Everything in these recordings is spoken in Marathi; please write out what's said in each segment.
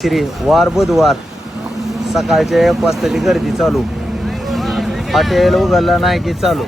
श्री वार बुधवार सकाळच्या एक वाजताची गर्दी चालू. हॉटेल उघडलं नाही की चालू.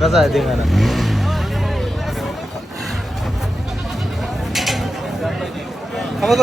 कसा आहे धिंगाणा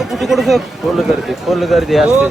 कुठे कुठे सर? फुल गर्दी फुल गर्दी असते.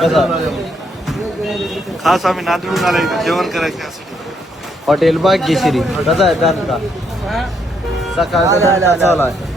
कसा? खास आम्ही नांदेडून आलो जेवण करायचं हॉटेल भाग्यश्री. कसा आहे दणका सकाळचा दणका चालू आहे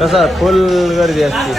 कसा फुल गर्दी असते.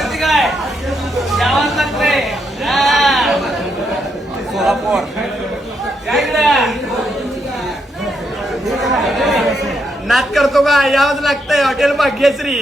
नाच करतो का? यावंच लागतंय. हॉटेल भाग्यश्री.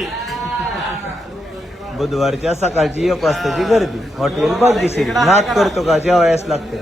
बुधवारच्या सकाळची एक वाजताची गर्दी. हॉटेल भाग्यश्री. नाद करतो का? जेवायच लागते